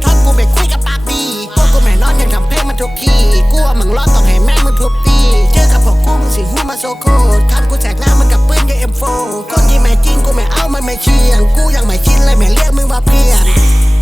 แกล้งชูดท็อปกูไม่คุยกับปากดีพวกกูไม่นอนยังทำเพลงมันทุกทีกูว่ามึงรอดต้องให้แม่มึงทุบตีเจอกับพวกกูมึงสิหูมาโซโคตรทำกูแจกหน้ามึงกับปืนยาเอ็มโฟคนที่ไม่จริงกูไม่เอามันไม่เชียงกูยังไม่ชินเลยไม่เรียกมึงว่าเพียน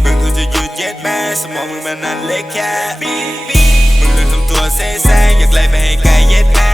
มึงกูจะหยุดเย็ดแม่สมองมึงมันนั่นเล็กแค่มึงเลยทำตัวเซ่แซ่อยากไล่ไปให้ไกลเย็ดแม่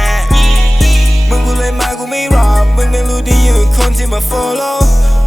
มึงกูเลยมากูไม่รอมึงไม่รู้ดีอยู่คนที่มา follow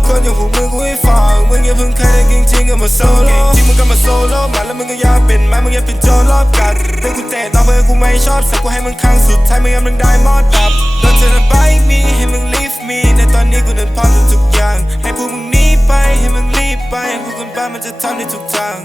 คนอย่างพวกมึงกูให้ฟังมึงอย่าเพิ่งใครได้จริงจริงๆก็มาโซโล่จริงมึงก็มาโซโล่มาแล้วมึงก็อยากเป็นมามึงอยากเป็นโจรรอบกัดเพื่อกูเตะต่อเพื่อนกูไม่ชอบสักกูให้มึงข้างสุดท้ายมึงกำลังได้มอดดับโดนเธอระบายมีให้มึง leave me ในตอนนี้กูนั้นพร้อมทุกอย่าง ให้พวกมึงหนีไปให้มึงรีบไปพวกคนบ้ามันจะทำได้ทุกทาง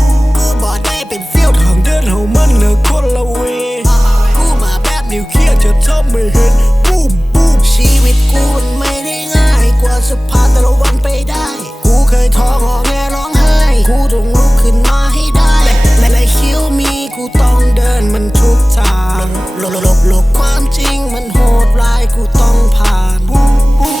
ต้องลุกขึ้นมาให้ได้และและคิวมีกูต้องเดินมันทุกทางหลบหลบหลบความจริงมันโหดร้ายกูต้องผ่านบูมบูม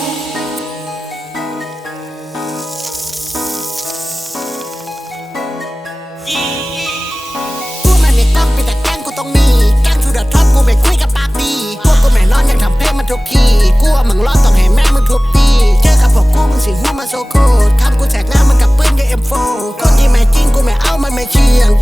กูไม่มีกล้องมีแต่แกล้งกูตรงนี้แกล้งชูดท็อปกูไม่คุยกับ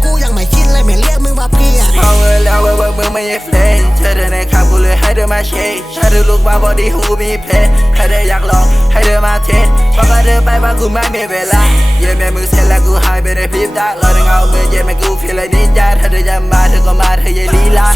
กูยังไม่ชินเลยไม่เรียกมึงว่าเพียนเอาเงินแล้วเว่ามึงไม่ใช่เพลงเธอเดินในขับกูเลยให้เธอมาเชคถ้าเธอลุกมาบอดี้หูมีเพลงถ้เธออยากลองให้เธอมาเทสบอกกับเธอไปว่ากูไม่มีเวลาเย็นแม่มึงเสร็จแล้วกูหายไปในพริบตาเราได้เงาเมื่อเย็นแม่กูฟีลเลยนินจาถ้าเธอจะมาเธอก็มาเธออย่าลีลา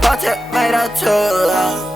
เพราะเธอไม่ต้องเธอ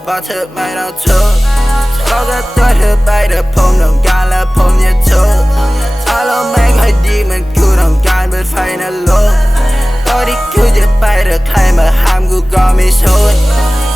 เพราะเธอไม่ต้องเธอบอกกับตัวเธอไปเธอผมต้องการและผมอยากเธอ climb I'm good, có me sôi